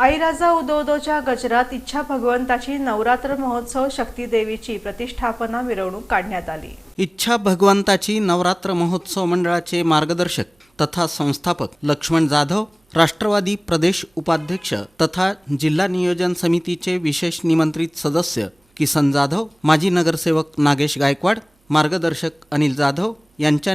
आईराजा उदोदोच्या गजरात इच्छा भगवंताची नवरात्र महोत्सव शक्ती देवीची प्रतिष्ठापना मिरवणूक काढण्यात आली. इच्छा भगवंताची नवरात्र महोत्सव मंडळाचे मार्गदर्शक तथा संस्थापक लक्ष्मण जाधव राष्ट्रवादी प्रदेश उपाध्यक्ष तथा जिल्हा नियोजन समितीचे विशेष निमंत्रित सदस्य किसन जाधव माजी नगरसेवक नागेश गायकवाड मार्गदर्शक अनिल जाधव यांच्या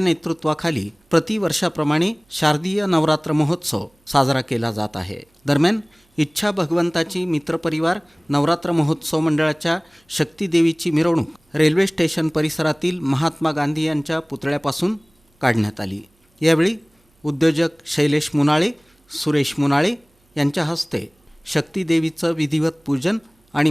नेतृत्वाखाली प्रतिवर्षाप्रमाणे शारदीय नवरात्र महोत्सव साजरा केला जात आहे. दरम्यान इच्छा भगवंताची मित्रपरिवार नवरात्र महोत्सव मंडळाच्या शक्तीदेवीची मिरवणूक रेल्वे स्टेशन परिसरातील महात्मा गांधी यांच्या पुतळ्यापासून काढण्यात आली. यावेळी उद्योजक शैलेश मुनाळे सुरेश मुनाळे यांच्या हस्ते शक्तीदेवीचं विधिवत पूजन आणि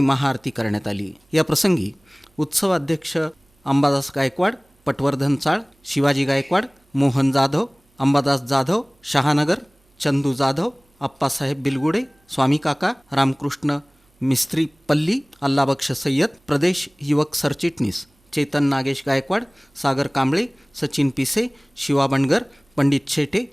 महाआरती करण्यात आली. या प्रसंगी उत्सवाध्यक्ष अंबादास गायकवाड पटवर्धन चाळ शिवाजी गायकवाड मोहन जाधव अंबादास जाधव शहानगर चंदू जाधव अप्पासाहेब बिलगुडे स्वामी काका रामकृष्ण मिस्त्री पल्ली अल्लाबक्ष सय्यद प्रदेश युवक सरचिटणीस चेतन नागेश गायकवाड सागर कांबळे सचिन पिसे शिवा बंडगर पंडित शेटे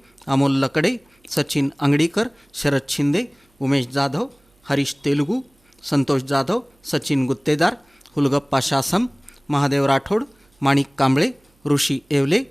अमोल लकडे सचिन अंगडीकर शरद शिंदे उमेश जाधव हरीश तेलुगू संतोष जाधव सचिन गुत्तेदार हुलगप्पा शासम महादेव राठोड माणिक कांबळे ऋषी येवले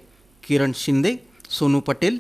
किरण शिंदे सोनू पटेल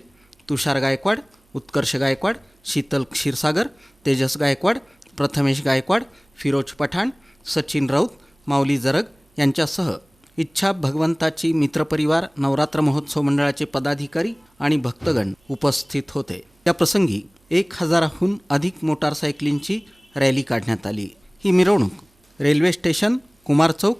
तुषार गायकवाड उत्कर्ष गायकवाड शीतल क्षीरसागर तेजस गायकवाड प्रथमेश गायकवाड फिरोज पठाण सचिन राऊत माऊली जरग यांच्यासह इच्छा भगवंताची मित्रपरिवार नवरात्र महोत्सव मंडळाचे पदाधिकारी आणि भक्तगण उपस्थित होते. या प्रसंगी एक हजाराहून अधिक मोटारसायकलींची रॅली काढण्यात आली. ही मिरवणूक railway station Kumar Chowk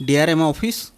D R M office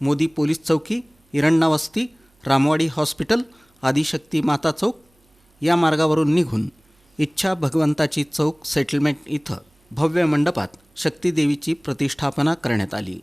Modi police चौकी इरण्णा वस्ती रामवाडी हॉस्पिटल आदिशक्ती माता चौक या मार्गावरून निघून इच्छा भगवंताची चौक सेटलमेंट इथं भव्य मंडपात शक्तीदेवीची प्रतिष्ठापना करण्यात आली.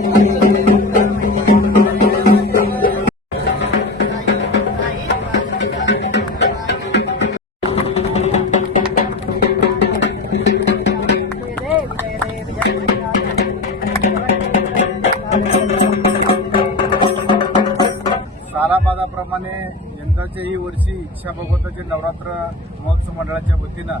साराबादाप्रमाणे यंदाच्याही वर्षी इच्छा भगवताचे नवरात्र महोत्सव मंडळाच्या वतीनं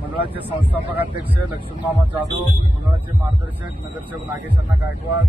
मंडळाचे संस्थापक अध्यक्ष लक्ष्मीमामा जाधव मंडळाचे मार्गदर्शक नगरसेवक नागेशांना गायकवाड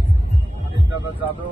अनिलदादा जाधव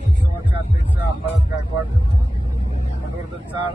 उत्सवाचे अध्यक्ष अंबादास गायकवाड मनोवर्धन चाळ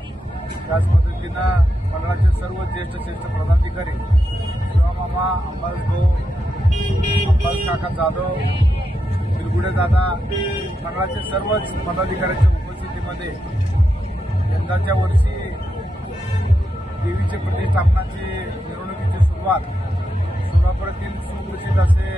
त्याच पद्धतीनं मंडळाचे सर्व ज्येष्ठ श्रेष्ठ पदाधिकारी शिवामामा अंबादास भाऊ अंबादास काका जाधव दादा मंडळाचे सर्वच पदाधिकाऱ्यांच्या उपस्थितीमध्ये यंदाच्या वर्षी देवीचे प्रतिष्ठापनाची मिरवणुकीची सुरुवात सोलापुरातील सुप्रसिद्ध असे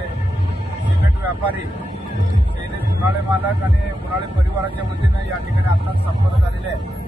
सिमेंट व्यापारी शैलेश उन्हाळे मालक आणि उन्हाळे परिवाराच्या वतीनं या ठिकाणी आत्ताच संपन्न झालेले आहे.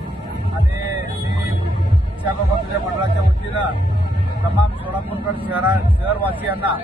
आणि मी इच्छा तुझ्या मंडळाच्या वतीनं तमाम सोलापूरकर शहरा शहरवासियांना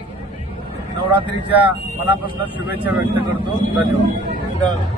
नवरात्रीच्या मनापासून शुभेच्छा व्यक्त करतो. धन्यवाद.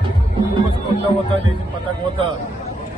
खूपच होतं त्याची पथक होतं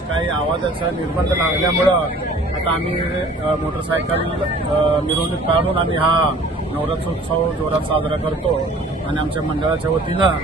काही आवाजाचा निर्बंध लागल्यामुळं आता आम्ही मोटरसायकल मिरवणूक काढून आम्ही हा नवरात्रोत्सव जोरात साजरा करतो. आणि आमच्या मंडळाच्या वतीनं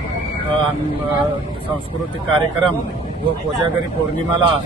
सांस्कृतिक कार्यक्रम व कोजागरी पौर्णिमाला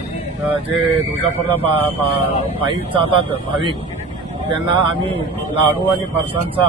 जे दुर्गापूरला बा बा पायी जातात भाविक त्यांना आम्ही लाडू आणि फरसांचा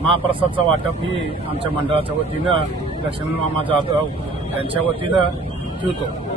महाप्रसादचं वाटप ही आमच्या मंडळाच्या वतीनं लक्ष्मण मामा जाधव यांच्या वतीनं 就走